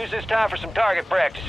Use this time for some target practice.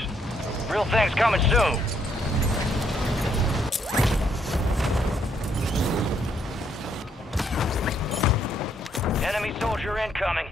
Real things coming soon. Enemy soldier incoming.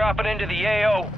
Dropping into the AO.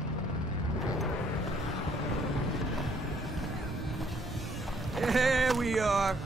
Here we are.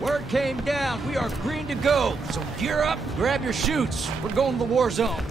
Word came down. We are green to go. So gear up, grab your chutes. We're going to the war zone.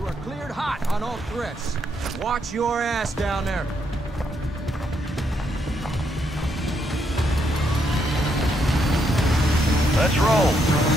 You are cleared hot on all threats. Watch your ass down there. Let's roll.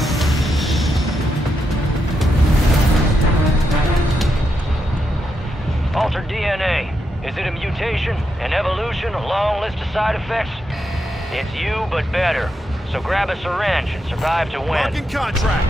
Is it a mutation, an evolution, a long list of side effects? It's you, but better. So grab a syringe and survive to win. Marking contract.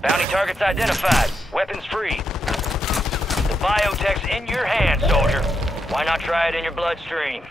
Bounty targets identified. Weapons free. Biotech's in your hands, soldier. Why not try it in your bloodstream?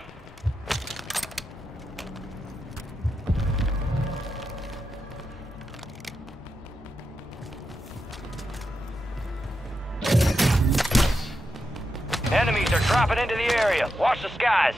Enemies are dropping into the area. Watch the skies.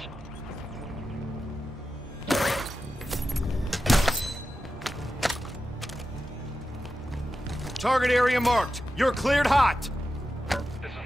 Target area marked. You're cleared hot.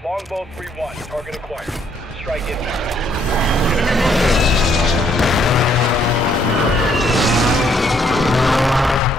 Longbow 3-1. Target acquired. Strike inbound.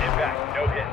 Impact. No hits.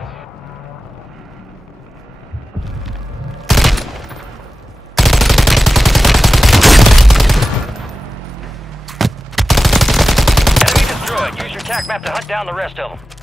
Use your tac map to hunt down the rest of them.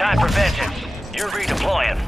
Time for vengeance. You're redeploying.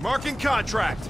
Marking contract.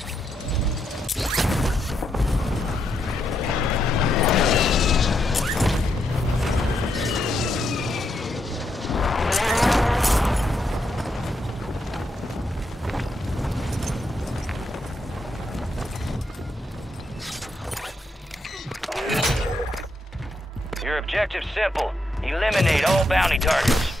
Your objective's simple. Eliminate all bounty targets.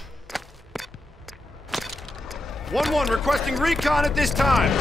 1-1 requesting recon at this time.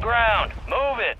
Ground. Move it.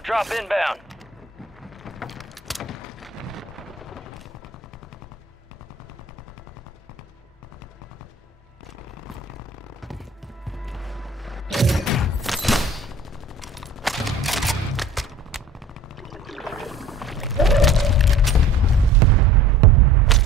Loadout drop inbound.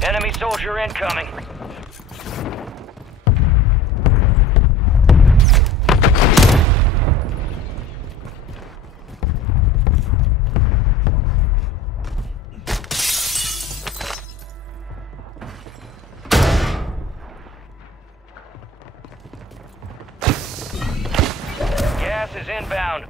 Enemy soldier incoming.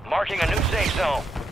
Marking a new safe zone.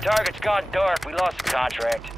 Target's gone dark. We lost the contract.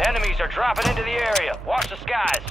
Enemies are dropping into the area. Watch the skies.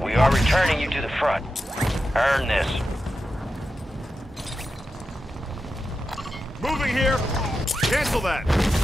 We are returning you to the front. Earn this. Moving here. Cancel that.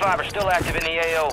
25 are still active in the AO.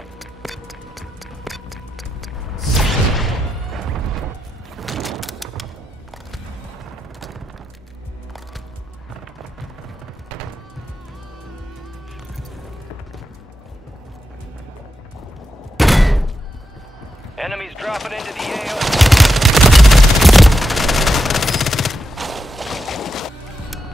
Enemies dropping into the AO.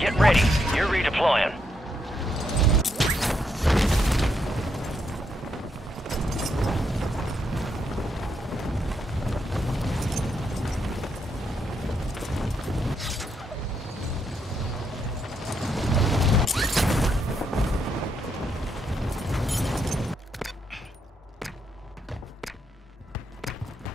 Get ready. You're redeploying.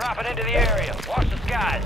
Dropping into the area. Watch the skies.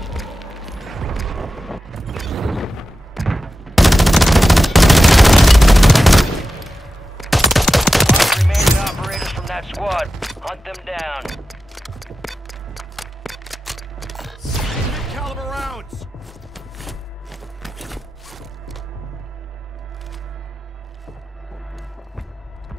Mark remaining operators from that squad. Hunt them down. Big caliber rounds.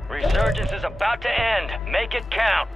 Resurgence is about to end. Make it count.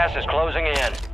gas is closing in.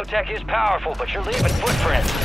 Biotech is powerful, but you're leaving footprints.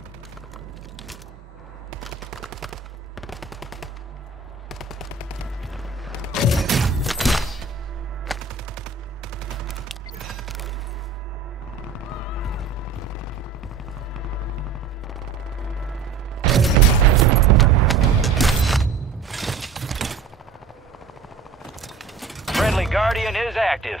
Guardian is active.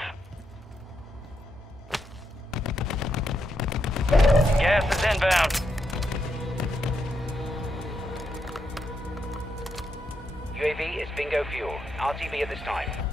Gas is inbound. UAV is bingo fuel. RTB at this time.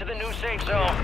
To the new safe zone.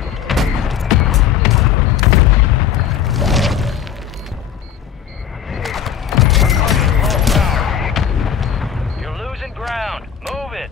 You're losing ground. Move it.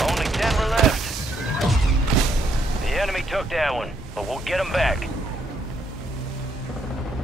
Only ten were left. The enemy took that one, but we'll get them back.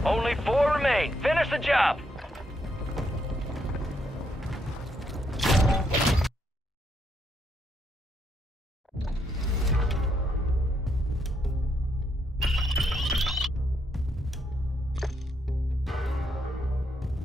Only four remain. Finish the job.